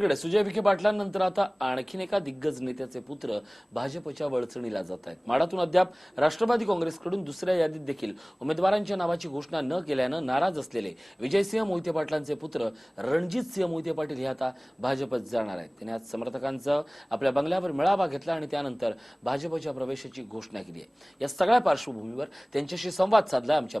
दुसरीकडे सुजय विखे पाटलांनंतर आता आणखीन एका दिग्गज नेत्याचे पुत्र भाजपच्या वळचणीला जात आहेत. माडातून अद्याप राष्ट्रवादी काँग्रेसकडून दुसऱ्या यादीत देखील उमेदवारांच्या नावाची घोषणा न केल्यानं नाराज असलेले विजयसिंह मोहिते पाटलांचे पुत्र रणजित सिंह मोहिते पाटील हे आता भाजपत जाणार आहेत. त्यांनी आज समर्थकांचा आपल्या बंगल्यावर मेळावा घेतला आणि त्यानंतर भाजपच्या प्रवेशाची घोषणा केली आहे. या सगळ्या पार्श्वभूमीवर त्यांच्याशी संवाद साधला आमच्या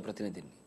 प्रतिनिधींनी.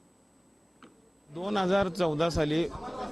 दोन हजार चौदा साली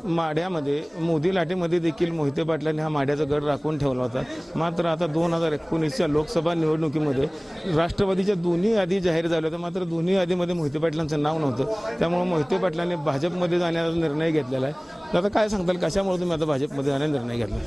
माड्यामध्ये मोदी लाटेमध्ये देखील मोहिते पाटलांनी हा माड्याचा गड राखून ठेवला होता. मात्र आता दोन हजार एकोणीसच्या लोकसभा निवडणुकीमध्ये राष्ट्रवादीच्या दोन्ही यादी जाहीर झाल्या होत्या. मात्र दोन्ही यादीमध्ये मोहिते पाटलांचं नाव नव्हतं. त्यामुळे मोहिते पाटलांनी भाजपमध्ये जाण्याचा निर्णय घेतलेला आहे. तर आता काय सांगताल? कशामुळे तुम्ही आता भाजपमध्ये जाण्याचा निर्णय घेतला?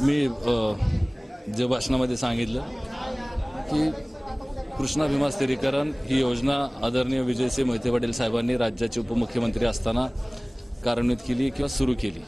मी जे भाषणामध्ये सांगितलं की कृष्णा भीमा स्थिरीकरण ही योजना आदरणीय विजयसिंह मोहिते पाटील साहेबांनी राज्याचे उपमुख्यमंत्री असताना कार्यान्वित केली किंवा सुरू केली.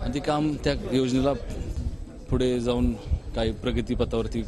आणि ती काम त्या योजनेला पुढे जाऊन काही प्रगतीपथावरती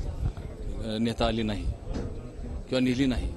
नेता आली नाही किंवा नेली नाही.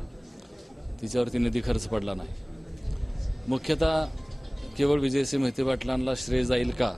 तिच्यावरती निधी खर्च पडला नाही. मुख्यतः केवळ विजयसिंह मोहिते पाटलांना श्रेय जाईल का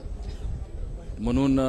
म्हणून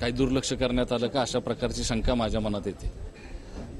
काही दुर्लक्ष करण्यात आलं का अशा प्रकारची शंका माझ्या मनात येते.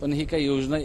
पण ही काही योजना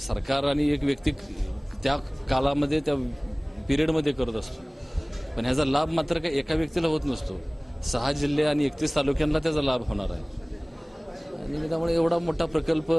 सरकार आणि एक व्यक्ती त्या कालामध्ये त्या पिरियडमध्ये करत असतो. पण ह्याचा लाभ मात्र काही एका व्यक्तीला होत नसतो. सहा जिल्हे आणि एकतीस तालुक्यांना त्याचा लाभ होणार आहे. आणि त्यामुळे एवढा मोठा प्रकल्प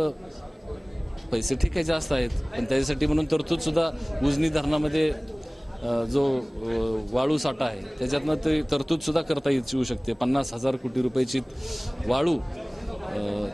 पैसे ठीक आहे जास्त आहेत. पण त्याच्यासाठी म्हणून तरतूद सुद्धा उजनी धरणामध्ये जो वाळू साठा आहे त्याच्यातनं ते तरतूद सुद्धा करता येऊ शकते. पन्नास हजार कोटी रुपयाची वाळू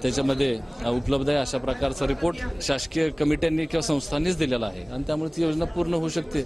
त्याच्यामध्ये उपलब्ध आहे अशा प्रकारचा रिपोर्ट शासकीय कमिट्यांनी किंवा संस्थांनीच दिलेला आहे. आणि त्यामुळे ती योजना पूर्ण होऊ शकते.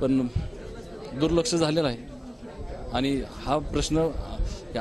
पण दुर्लक्ष झालेलं आहे. आणि हा प्रश्न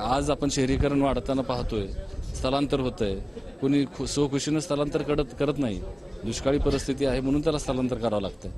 आज आपण शहरीकरण वाढताना पाहतोय स्थलांतर होतंय. कुणी खु- स्वखुशीनं स्थलांतर करत करत नाही. दुष्काळी परिस्थिती आहे म्हणून त्याला स्थलांतर करावं लागतं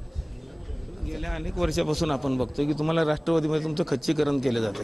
गेल्या अनेक वर्षापासून आपण बघतोय की तुम्हाला राष्ट्रवादीमध्ये तुमचं खच्चीकरण केलं जाते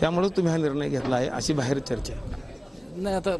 त्यामुळे तुम्ही हा निर्णय घेतला आहे अशी बाहेर चर्चा आहे. नाही आता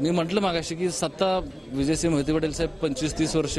मी म्हटलं मागाशी की सत्ता विजयसिंह मोहिते पाटील साहेब पंचवीस तीस वर्ष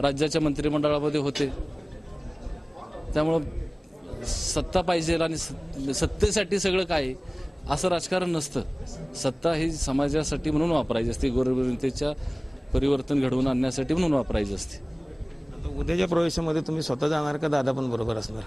राज्याच्या मंत्रिमंडळामध्ये होते. त्यामुळं सत्ता पाहिजे आणि सत्तेसाठी सगळं काय असं राजकारण नसतं. सत्ता ही समाजासाठी म्हणून वापरायची असते. गोरगरिबतेच्या परिवर्तन घडवून आणण्यासाठी म्हणून वापरायची असते. उद्याच्या प्रवेशामध्ये तुम्ही स्वतः जाणार का दादा पण बरोबर असणार?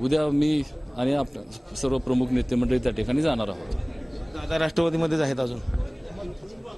उद्या मी आणि आप सर्व प्रमुख नेते मंडळी त्या ठिकाणी जाणार आहोत. दादा राष्ट्रवादीमध्येच आहेत अजून.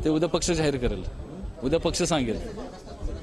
ते उद्या पक्ष जाहीर करेल. उद्या पक्ष सांगेल.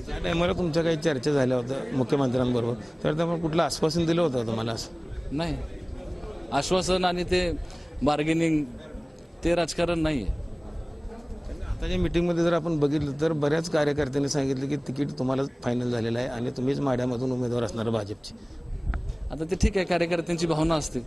त्या टायमाला तुमच्या काही चर्चा झाल्या होत्या मुख्यमंत्र्यांबरोबर. तर त्यामुळे कुठलं आश्वासन दिलं होतं तुम्हाला असं? नाही. आश्वासन आणि ते बार्गेनिंग ते राजकारण नाही आहे आताच्या मिटिंगमध्ये जर आपण बघितलं तर बऱ्याच कार्यकर्त्यांनी सांगितलं की तिकीट तुम्हाला फायनल झालेलं आहे आणि तुम्हीच माड्यामधून उमेदवार असणार भाजपचे. आता ते ठीक आहे कार्यकर्त्यांची भावना असते.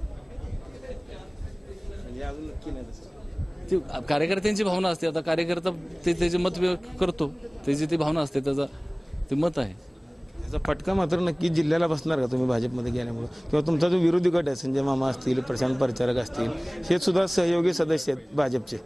म्हणजे अजून नक्की नाही ती कार्यकर्त्यांची भावना असते. आता कार्यकर्ता ते त्याचे मत व्यक्त करतो. त्याची ती भावना असते. त्याचा ते मत आहे. याचा फटका मात्र नक्की जिल्ह्याला बसणार का तुम्ही भाजपमध्ये गेल्यामुळे? किंवा तुमचा जो विरोधी गट आहे संजय मामा असतील प्रशांत परिचारक असतील हे सुद्धा सहयोगी सदस्य आहेत भाजपचे?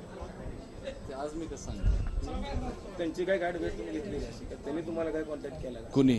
आज मी कसं सांगतो त्यांची काय गाठ भेट घेतली त्यांनी तुम्हाला काय कॉन्टॅक्ट केला कुणी?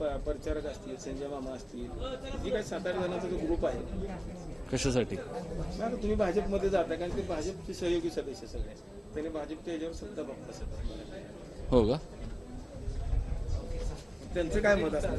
परिचारक असतील संजय मामा असतील. ही काय सात आठ जणांचा जो ग्रुप आहे कशासाठी? मग तुम्ही भाजपमध्ये जाता कारण ते भाजपचे सहयोगी सदस्य सगळे. त्यांनी भाजपच्या याच्यावर सत्ता बघता सध्या हो का? त्यांचं काय मत असतं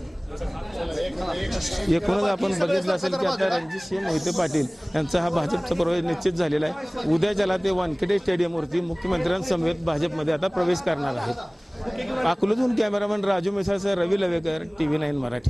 एकूणच आपण बघितलं असेल की आता रणजित सिंह मोहिते पाटील यांचा हा भाजपचा प्रवेश निश्चित झालेला आहे. उद्याच्याला ते वानखेडे स्टेडियमवरती मुख्यमंत्र्यांसमवेत भाजपमध्ये आता प्रवेश करणार आहेत. अकलूजहून कॅमेरामॅन राजू मिसाळसह रवी लवेकर टीव्ही नाईन मराठी.